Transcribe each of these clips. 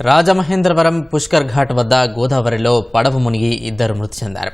రాజమహేంద్రవరం పుష్కర్ ఘాట్ వద్ద గోదావరిలో పడవ మునిగి ఇద్దరు మృతి చెందారు.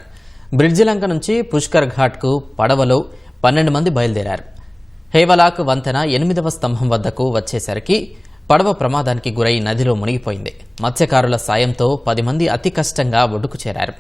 బ్రిడ్జి లంక నుంచి పుష్కర్ ఘాట్కు పడవలో పన్నెండు మంది బయలుదేరారు. హేవలాక్ వంతెన ఎనిమిదవ స్తంభం వద్దకు వచ్చేసరికి పడవ ప్రమాదానికి గురై నదిలో మునిగిపోయింది. మత్స్యకారుల సాయంతో పది మంది అతి కష్టంగా ఒడ్డుకు చేరారు.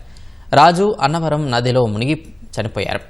రాజు అన్నవరం నదిలో మునిగి చనిపోయారు.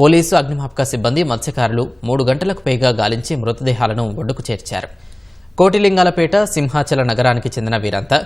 పోలీసు అగ్నిమాపక సిబ్బంది మత్స్యకారులు మూడు గంటలకు పైగా గాలించి మృతదేహాలను ఒడ్డుకు చేర్చారు. కోటిలింగాలపేట సింహాచల నగరానికి చెందిన వీరంతా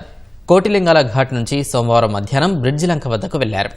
కోటిలింగాల ఘాట్ నుంచి సోమవారం మధ్యాహ్నం బ్రిడ్జి లంక వద్దకు వెళ్ళారు.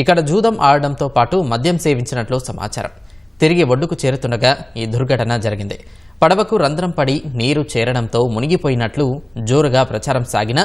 ఇక్కడ జూదం ఆడడంతో పాటు మద్యం సేవించినట్లు సమాచారం. తిరిగి ఒడ్డుకు చేరుతుండగా ఈ దుర్ఘటన జరిగింది. పడవకు రంధ్రం పడి నీరు చేరడంతో మునిగిపోయినట్లు జోరుగా ప్రచారం సాగిన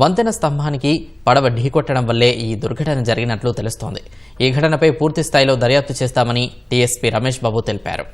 వంతెన స్తంభానికి పడవ ఢీకొట్టడం వల్లే ఈ దుర్ఘటన జరిగినట్లు తెలుస్తోంది. ఈ ఘటనపై పూర్తి స్థాయిలో దర్యాప్తు చేస్తామని టీఎస్పీ రమేష్ బాబు తెలిపారు.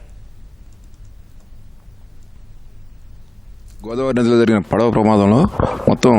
గోదావరి నదిలో జరిగిన పడవ ప్రమాదంలో మొత్తం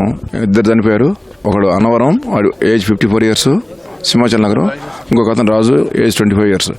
ఇద్దరు చనిపోయారు. ఒకడు అన్నవరం వాడు age fifty four years Simhachal నగరం. ఇంకొక అతను Raju age twenty five years.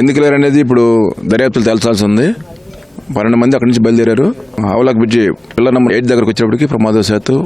ఎందుకు లేరు అనేది ఇప్పుడు దర్యాప్తులు తేల్చాల్సి ఉంది పన్నెండు మంది అక్కడి నుంచి బయలుదేరారు. Havelock bridge pillar number eight దగ్గరకు వచ్చేప్పటికి ప్రమాదవశాత్తు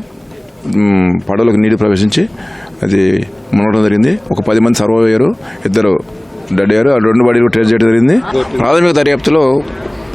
మ్, పడవలకు నీరు ప్రవేశించి అది మునగడం జరిగింది. ఒక పది మంది సర్వ్ అయ్యారు ఇద్దరు డెడ్ అయ్యారు. ఆ రెండు బాడీలు ట్రేస్ చేయడం జరిగింది. ప్రాథమిక దర్యాప్తులో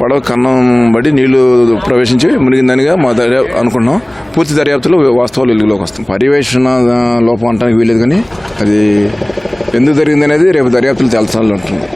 పడవ కన్నం బడి నీళ్ళు ప్రవేశించి మునిగిందనిగా మా దర్యా అనుకుంటున్నాం పూర్తి దర్యాప్తులో వాస్తవాలు వెలుగులోకి వస్తాం పర్యవేక్షణ లోపం అంటానికి వీలేదు కానీ అది ఎందుకు జరిగింది అనేది రేపు దర్యాప్తులు తేల్చాలి ఉంటుంది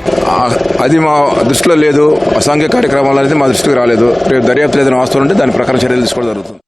అది మా దృష్టిలో లేదు. అసాంఘిక కార్యక్రమాలు అనేది మా దృష్టికి రాలేదు. రేపు దర్యాప్తు లేదని వాస్తవం ఉంటే దాని ప్రకారం చర్యలు తీసుకోవడం జరుగుతుంది.